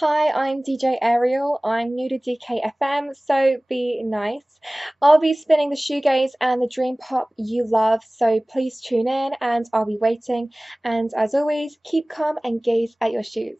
Hi, I'm DJ Ariel. I'm new to DKFM, so be nice. I'll be spinning the shoegaze and the dream pop you love, so please tune in and I'll be waiting. And as always, keep calm and gaze at your shoes.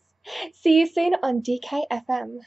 See you soon on DKFM.